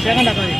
Jangan tak kali.